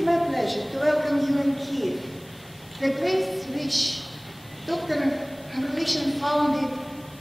is my pleasure to welcome you in Kiev, the place which Dr. Revolution founded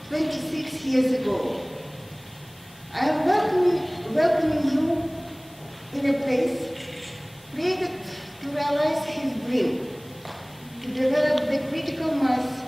26 years ago. I am welcoming, welcoming you in a place created to realize his dream, to develop the critical mass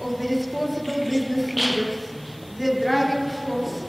of the responsible business leaders, the driving force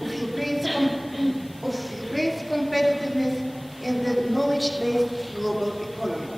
of Ukraine's, of Ukraine's competitiveness in the knowledge-based global economy.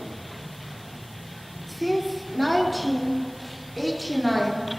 Since 1989,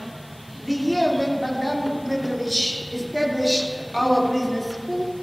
the year when Bogdan Dmitrovich established our business school,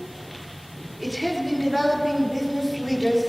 it has been developing business leaders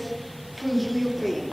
from Ukraine.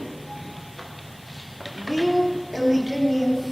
Being a leader means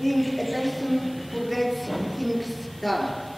being a person who gets things done.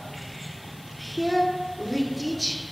Here we teach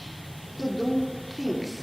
to do things.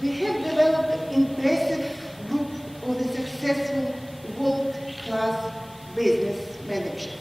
We have developed an impressive group of the successful world-class business managers.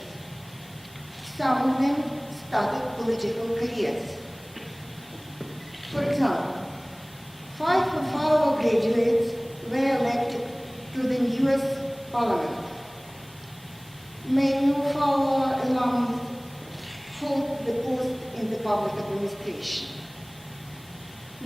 Some of them started political careers. For example, five of our graduates were elected to the US Parliament. Many of our alumni hold the post in the public administration.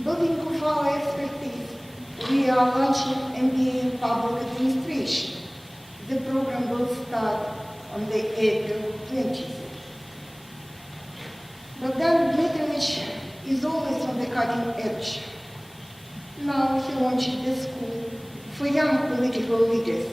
Building of our expertise, we are launching MBA in public administration. The program will start on the April 20th. Bogdan Dmitrovich is always on the cutting edge. Now he launched the school for young political leaders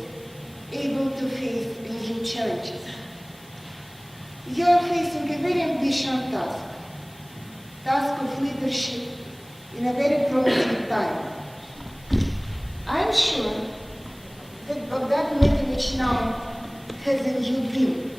able to face new challenges. You are facing a very ambitious task, task of leadership in a very promising time. I am sure that Bogdan Dmitrovich now has a new dream.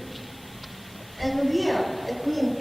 And we at NIM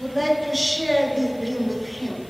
would like to share this dream with him.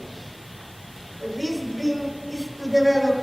This dream is to develop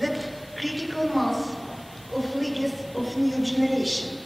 that critical mass of leaders of new generation,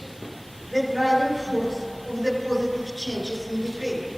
the driving force of the positive changes in Ukraine.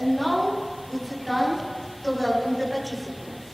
And now it's time to welcome the participants.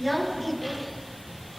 Young people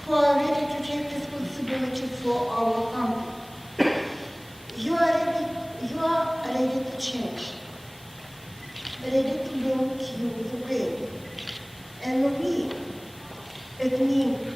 who are ready to take responsibility for our country. You are ready, you are ready to change, ready to build new Ukraine. And we, at NIM,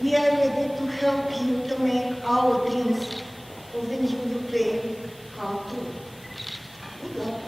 we are ready to help you to make our dreams of the new Ukraine come true. Good luck.